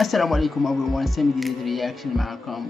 السلام عليكم everyone. سامي دي رياكشن معكم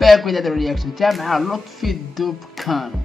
باك with another reaction. تاع مع لطفي الدوب كانو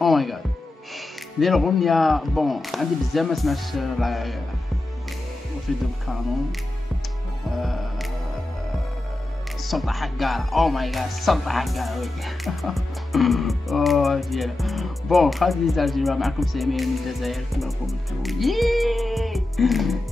أو ماي جاد دي الاغنية بون عندي بزاف ما سمعتش لطفي الدوب كانو السلطة حقارة أو ماي جاد السلطة وي أوه ديالا بون خالد دي معكم سامي من الجزائر. كما قلت.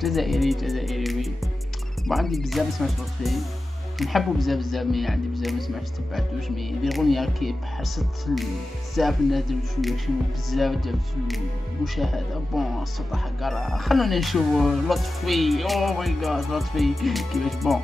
جزائري جزائري. oui وعندي بزاف ما سمعتش لطفي نحبو بزاف بزاف mais عندي بزاف ما سمعتش تبعتوش mais. دي اغنية كي حست بزاف الناس دارو شوية شنو بزاف جابت مشاهدة. bon السلطة حقارة خلونا نشوفو لطفي. oh my god لطفي. كيفاش؟ bon.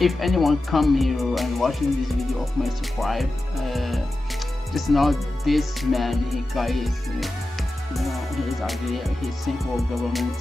if anyone come here and watching this video of my subscribe, uh, just know this man, he guy is, uh, you know, he is Algeria, he's simple government,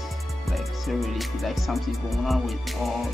like seriously, like something going on with all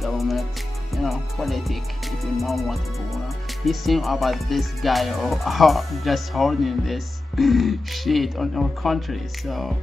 government, you know, politic, if you know what going on. He's saying about this guy or, or just holding this shit on our country, so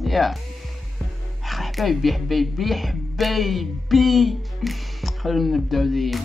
yeah. حبايبي حبايبي حبايبي خلونا نبداو دي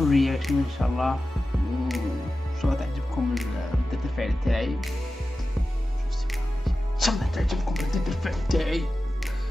الرياكشن إن شاء الله. و- ان شاء الله تعجبكم ردة الفعل تاعي؟ ان شاء الله تعجبكم ردة الفعل تاعي.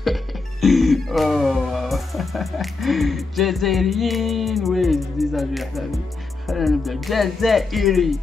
جزائريين وين ديزاجي يا حبايبي خلينا نبدأ. جزائري.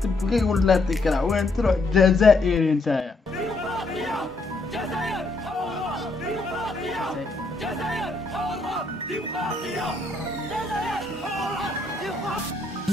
تبغي ولا تكره وين تروح؟ جزائري نتايا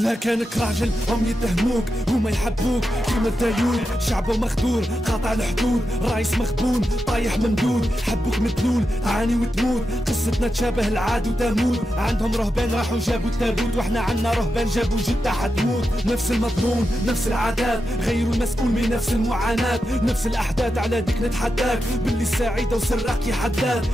لا كانك راجل هم يتهموك هما يحبوك. كيما الدايود شعبه مخدور قاطع الحدود. رايس مخبون طايح ممدود. حبوك مدلول تعاني وتموت. قصتنا تشابه العاد وتموت. عندهم رهبان راحوا جابوا التابوت. وإحنا عنا رهبان جابوا جدة حتموت نفس المضمون نفس العادات. غيروا المسؤول من نفس المعاناة. نفس الأحداث على ديك نتحداك باللي السعيدة وسراك حداد.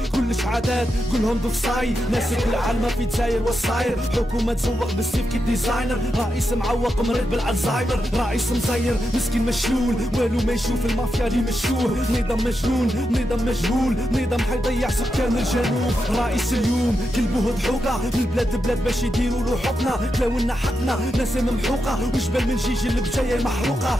كلش عادات كلهم ضف صاي ناسك العالمة في دزاير والصاير حكومة تزوق بالسيف كي ديزاينر رئيس معوق مريض بالألزهايمر. رئيس مزير مسكين مشلول. والو ما يشوف المافيا اللي مشهور. نظام مجنون نظام مجهول. نظام حيضيع سكان الجنوب. رئيس اليوم كلبه ضحوكة من بلاد بلاد باش يديروا له حقنا تلاونا حقنا ناس ممحوقة. وجبال من جيج اللي بجاية محروقة.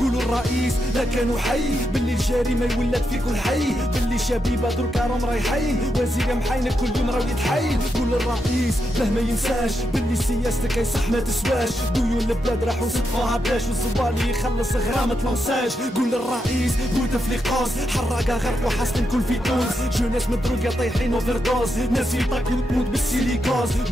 قولوا الرئيس لا كانوا حي. باللي الجريمة يولد في كل حي. باللي شبيبة دركا راهم رايحين وزير محاينة كل يوم راهو يتحايل قول الرئيس له ما ينساش. باللي سياستك اي صح ما تسواش. ديون البلاد راحوا صدفوها بلاش والزبالي يخلص غرامة لونساج؟ قول للرئيس بوتفليقوس حراقة غرق وحاصل كل في تونس جوناس مدروقة طايحين اوفر دوز ناس يطاكلوا تموت بالسيليكوز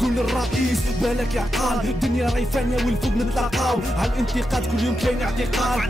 قول للرئيس بالك يا عقال. الدنيا راهي فانية والفوق نتلاقاو على الانتقاد كل يوم كاين اعتقال.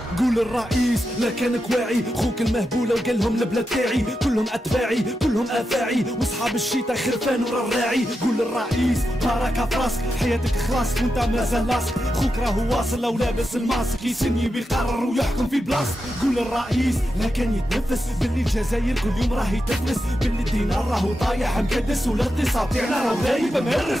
قول الرئيس لا كانك واعي خوك المهبولة وقال لهم البلاد تاعي. كلهم أتباعي كلهم آفاعي. واصحاب الشيطة خرفان ورا الراعي. قول للرئيس بركة فراسك حياتك خلاص وانت مازال لاصق. خوك راهو واصل لو لابس الماسك يسني بيقرر ويحكم في بلاصتك قول للرئيس لا كان يتنفس. باللي الجزائر كل يوم راهي تفلس. باللي الدينار راهو طايح مكدس والاقتصاد تاعنا راهو غايب مهرس.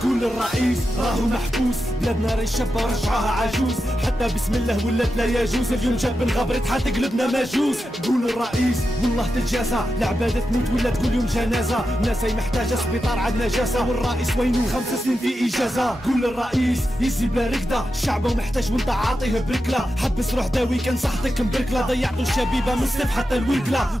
قول للرئيس راهو محبوس. بلادنا راهي شابة ورجعها عجوز. حتى بسم الله ولات لا يجوز. اليوم جاب الغبر حتى قلبنا مجوز. قول الرئيس والله تتجازى العبادة تموت ولا كل يوم جنازة. ناس محتاجة سبيطار عندنا جاسة والرئيس وينو خمس سنين في إجازة قول الرئيس يزي بلا ركدة. شعبه محتاج وانت عاطيه بركلة. حبس روح داوي كان صحتك مبركلة. ضيعتوا الشبيبة من حتى الوركلة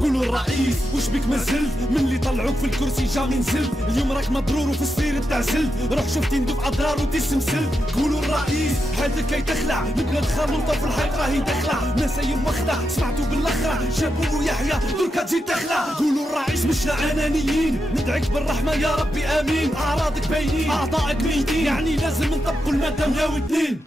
قولوا الرئيس وش بيك مازلت من اللي طلعوك في الكرسي جامي نزلت اليوم راك مضرور وفي السرير تعزلت روح شوف تندوب اضرار وتسمسلت قولوا الرئيس حالتك كي تخلع. البلاد خلوطة في الحيط راهي دخلة. ناس أي مخدة. سمعتوا بالأخرة. جابوا يحيى دركا تزيد تخلع. قولوا الرئيس مش انانيين ندعيك بالرحمة يا ربي آمين. أعراضك باينين. أعضائك ميتين يعني لازم نطبقوا المادة 102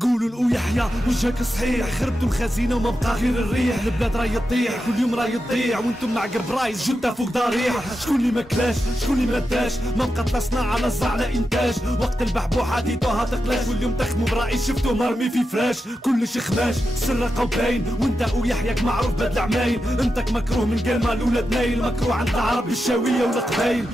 قولوا لأو يحيى وجهك صحيح. خربتوا الخزينة وما بقى غير الريح. البلاد راهي تطيح كل يوم راهي تضيع. وأنتم مع قرب رايز جدة فوق ضريح. شكون اللي ما كلاش؟ شكون اللي ما داش؟ ما بقى تصنع على على إنتاج. وقت البحبوحة طه تقلاش. واليوم تخموا برئيس شفتو مرمي في فراش كلش خماش سرقة وباش باين وانت ويحياك معروف بدل عمايل أنتك مكروه من قال مال ولاد نايل. مكروه عند العرب بالشاوية والقبايل.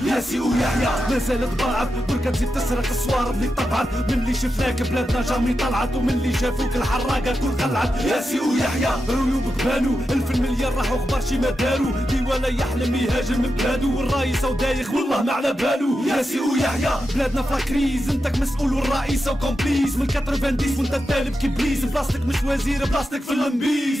ياسي ويحيى ما زالت بركة تزيد تسرق الصوارب اللي طبعت من اللي شفناك بلادنا جامي طلعت ومن اللي شافوك الحراقة كل خلعت. ياسي ويحيى عيوبك بانوا ألف المليار راحوا غبار شي ما داروا ولا يحلم يهاجم بلادو والرايس ودايخ والله ما على بالو. ياسي ويحيى بلادنا فا كريز انتك مسؤول والرئيس وكومبليز من 90 وانت التالب كبليز بلاستيك مش وزير بلاستيك في اللمبيز.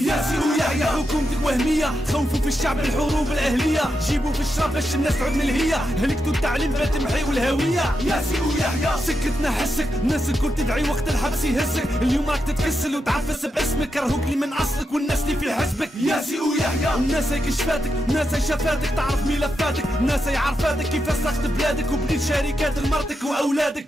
ياسي ويحيى حكومتك وهمية خوفوا في الشعب الحروب الأهلية. جيبوا في الشراب باش الناس تعود الهية. هلكتوا التعليم بتمحي والهوية. ياسي ويحيى سكتنا حسك الناس الكل تدعي وقت الحبس يهزك. اليوم راك تتكسل وتعفس باسمك كرهوك لي من أصلك والناس اللي في حزبك. ياسي ويحيى الناس هي كشفاتك الناس هي شفاتك تعرف ملفاتك. الناس هي عرفاتك كيف فسخت بلادك وبنيت شركات لمرتك وأولادك.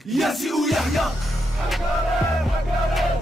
ياسي ويحيى.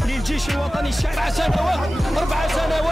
للجيش الوطني سبع سنوات أربع سنوات.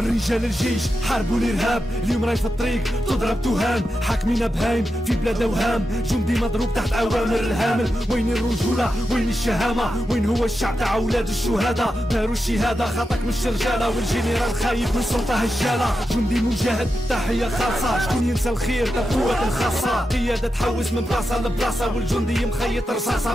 تصالح رجال الجيش حاربوا الارهاب اليوم راي في الطريق تضرب تهان حاكمين بهايم في بلاد أوهام. جندي مضروب تحت أوامر الهامل. وين الرجولة؟ وين الشهامة؟ وين هو الشعب تاع أولاد الشهداء؟ داروا الشهادة خاطك مش رجاله والجنرال خايف من سلطة هجالة. جندي مجاهد تحية خاصة. شكون ينسى الخير؟ تاع القوات الخاصة. قيادة تحوس من بلاصة لبلاصة. والجندي مخيط رصاصة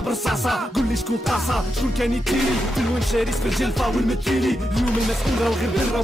برصاصة. قول لي شكون طاسه شكون كان يتيري؟ في الوين شاريس في الجلفة والمتيري؟ اليوم المسؤول راهو غير برا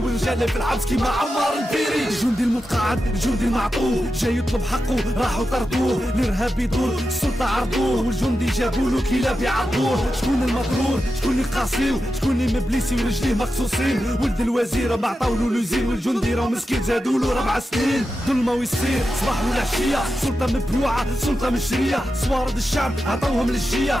والرجال في العبس كيما عمار البيري الجندي المتقاعد الجندي المعطوه جاي يطلب حقه راحوا طردوه. الإرهاب يدور السلطة عرضوه. والجندي جابوا له كلاب يعضوه شكون المضرور شكون اللي قاسيو شكون اللي مبليسي ورجليه مقصوصين؟ ولد الوزير ما عطاولو لوزير والجندي راه مسكين زادوا له ربع سنين. ظلمة ويصير صباح والعشيه سلطة مبلوعه سلطة مشرية. صوارد الشعب عطاوهم للجية.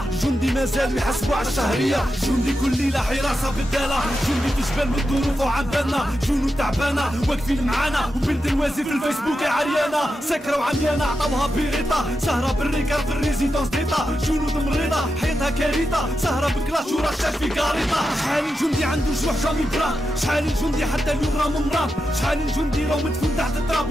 جندي ما زالوا يحسبوا على الشهرية. جندي كل ليله حراسه بالداله جندي في جبال من الظروف وعندنا جنود تعبانة؟ واقفين معانا. وبنت الوزير في الفيسبوك يا عريانة. سكرة وعميانة. عطاوها بيريطه سهرة بال Ricard في ال résidence d'état. جنود مريضه حياتها كارثة. سهرة بكلاش ورشاش في قارطة. شحال الجندي عنده جروح jamais برا شحال الجندي حتى اليوم راه ممرض شحال الجندي راه مدفون تحت التراب.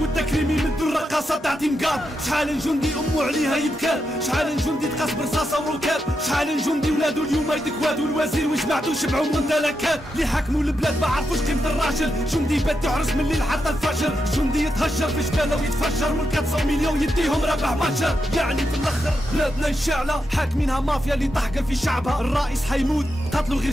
والتكريمي مدو الرقاصة تاع تيمقاد شحال الجندي أمه عليها يبكى شحال الجندي تقاس برصاصة وركاب شحال الجندي ولادو اليوم يتكوادوا الوزير وجماعته شبعوا من ممتلكات اللي حكموا البلاد ما عرفوش قيمة الراجل جندي بات يعرس من الليل حتى الفجر. جندي يتهجر في جباله ويتفجر. من 400 مليون يديهم ربع متجر. يعني في الأخر بلادنا الشعلة حاكمينها مافيا اللي تحقر في شعبها. الرئيس حيموت قتلوا غير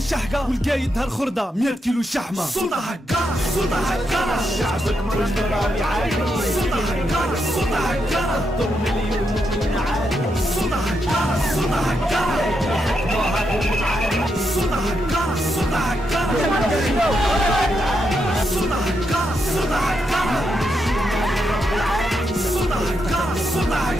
شحقة. والقايد دهر خردة 100 كيلو شحمة. سلطة هكارة سلطة هكارة شعبك كل راضي عادي. سلطة هكارة سلطة هكارة ظلم اليوم سلطة هكارة سلطة هكارة سلطة هكارة سلطة هكارة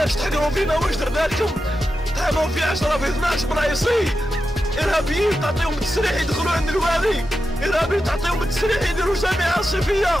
علاش تحكموا فينا واش درنا لكم؟ تحكموا في 10 في 12 برايصي إرهابيين تعطيهم التسريح يدخلوا عند الوالي. إرهابيين تعطيهم التسريح يديروا جامعة صيفيه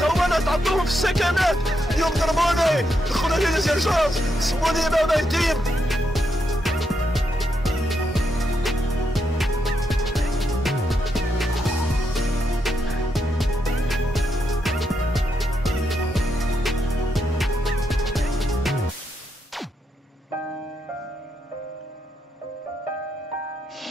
هوانا تعطوهم في السكنات. اليوم ضربوني دخلوا لي ليزيرجونس سموني بابا يتيم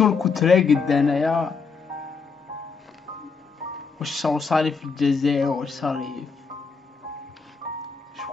شركو أنا يا. وش صار؟ صاري في الجزائر وش صاري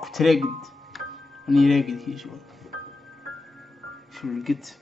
كنت راقد أني راقد هي شو. شو لقيت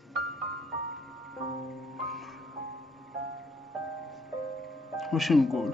وش نقول؟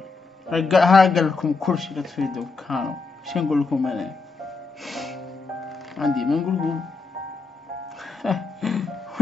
هرجع لكم كل شيء تفيدوا كانوا. وش نقول لكم أنا؟ عندي ما نقول لكم.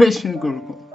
وش نقول لكم؟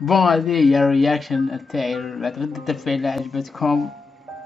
bon هذه هي ال reaction تاعي بعد ردة الفعل عجبتكم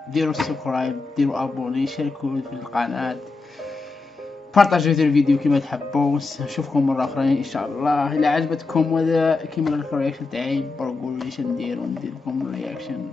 ديروا subscribe ديروا abonnez شاركوا في القناة. بارطاجيو الفيديو كما تحبوا. نشوفكم مرة أخرى إن شاء الله. إلا عجبتكم وهذا كيما قلت ال reaction تاعي برقولوا لي نديرو ندير لكم ال reaction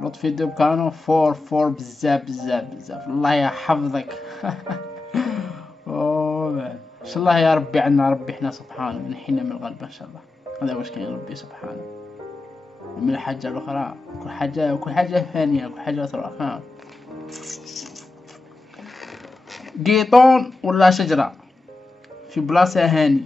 لطفي Double Kanon fort fort بزاف بزاف بزاف. الله يحفظك. أوه. إن شاء الله يا ربي عنا ربي إحنا سبحانه ونحينا من الغلبة إن شاء الله. هذا واش كاين ربي سبحانه من الحاجة الأخرى كل حاجة كل حاجة فانية كل حاجة تروح فاهم قيطون ولا شجرة؟ في بلاصة هاني.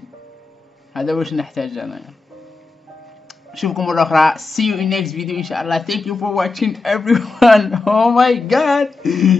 هذا واش نحتاج أنا. نشوفكم مرة أخرى. See you in next video إن شاء الله. Thank you for watching everyone. Oh my god.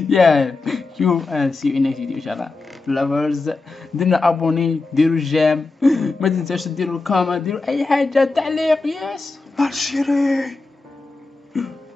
Yeah. You and see you in next video إن شاء الله. Lovers. ديرنا abonnez ديروا j'aime ما تنساوش ديروا ال comment ديروا أي حاجة تعليق yes الشيري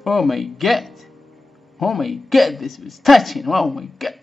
oh my god. Oh my god. This was touching. Oh my god.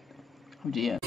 A